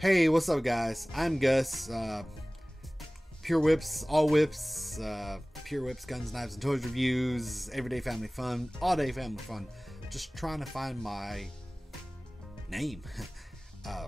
Hey, what's up, guys? I'm Gus. Uh, Pure Whips, All Whips, uh, Pure Whips, Guns, Knives, and Toys reviews, Everyday Family Fun, All Day Family Fun. Just trying to find my name. uh,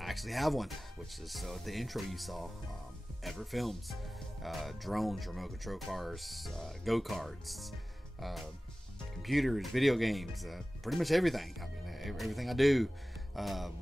I actually have one, which is uh, the intro you saw. Um, Evert Films, uh, drones, remote control cars, uh, go karts computers, video games, uh, pretty much everything. I mean, everything I do. Um,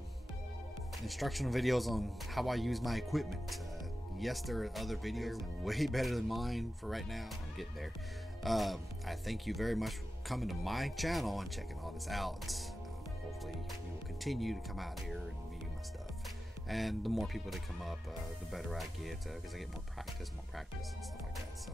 instructional videos on how I use my equipment. Uh, yes, there are other videos way better than mine for right now. I'm getting there. Uh, I thank you very much for coming to my channel and checking all this out. Uh, hopefully, you will continue to come out here and view my stuff. And the more people that come up, uh, the better I get because I get more practice, more practice, and stuff like that. So,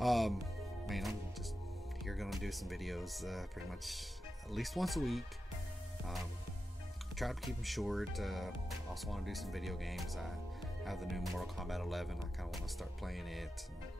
um, man, I'm just here gonna do some videos uh, pretty much at least once a week. Um, try to keep them short. Uh, also want to do some video games. I have the new Mortal Kombat 11. I kind of want to start playing it and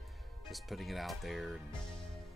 just putting it out there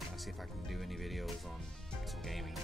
and to see if I can do any videos on some gaming.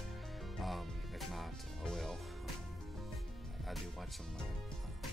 Um, if not, oh well. Um, I, I, do watch some uh,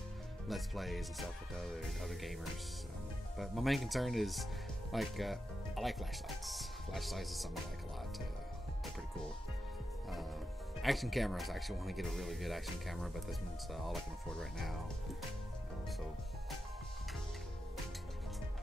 let's plays and stuff with other other gamers. Um, but my main concern is like uh, I like flashlights. Flashlights is something I like a lot. Uh, they're pretty cool. Uh, action cameras. I actually want to get a really good action camera, but this one's uh, all I can afford right now. Uh, so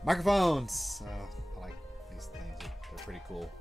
microphones. Uh, I like these things. They're pretty cool.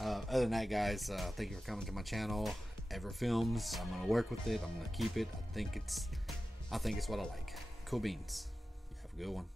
Uh, other than that, guys, uh, thank you for coming to my channel. Evert Films. I'm gonna work with it. I'm gonna keep it. I think it's. I think it's what I like. Cool beans. You have a good one.